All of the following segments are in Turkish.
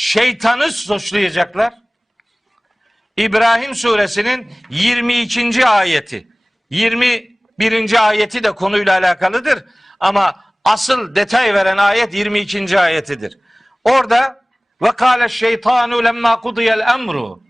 şeytanı suçlayacaklar. İbrahim suresinin 22. ayeti. 21. ayeti de konuyla alakalıdır. Ama asıl detay veren ayet 22. ayetidir. Orada ve kâle şeytanu lemma kudiyel emru.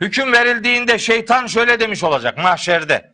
Hüküm verildiğinde şeytan şöyle demiş olacak mahşerde.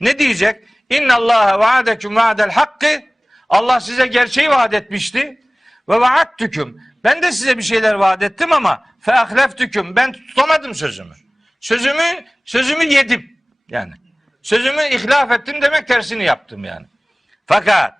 Ne diyecek? İnna Allah vaadeküm vaadel hakkı. Allah size gerçeği vaat etmişti. Ve vaattüküm. Ben de size bir şeyler vaat ettim ama fe ahleftüküm. Ben tutamadım sözümü. Sözümü sözümü yedim. Yani sözümü ihlaf ettim demek tersini yaptım yani. Fakat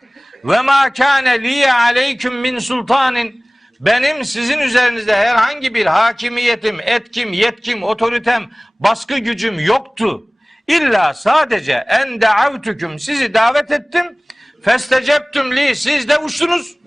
ve ma kâne liye aleyküm min sultanin benim sizin üzerinizde herhangi bir hakimiyetim, etkim, yetkim, otoritem, baskı gücüm yoktu. İlla sadece en daavtüküm sizi davet ettim. Festeceptüm li siz de uçtunuz.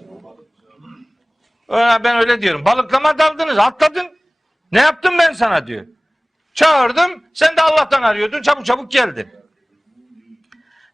Ben öyle diyorum. Balıklama daldınız, atladın. Ne yaptım ben sana diyor. Çağırdım, sen de Allah'tan arıyordun, çabuk çabuk geldin.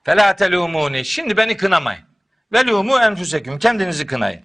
Felâ telûmûni. Şimdi beni kınamayın. Velûmû enfüseküm. Kendinizi kınayın.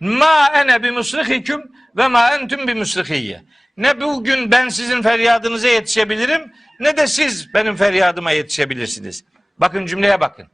Ma ene bi musrihiküm ve ma entüm bi musrihiyye. Ne bugün ben sizin feryadınıza yetişebilirim ne de siz benim feryadıma yetişebilirsiniz. Bakın cümleye bakın.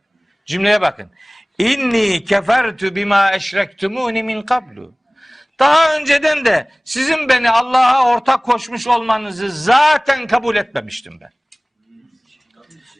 Cümleye bakın. İnni kefertu bima eşrektumuni min kablu. Daha önceden de sizin beni Allah'a ortak koşmuş olmanızı zaten kabul etmemiştim ben.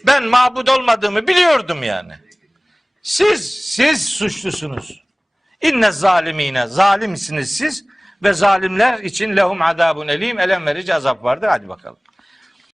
Ben mabud olmadığımı biliyordum yani. Siz, siz suçlusunuz. İnne zalimine, zalimsiniz siz ve zalimler için lehum azabun elim, elem verici azap vardır. Hadi bakalım.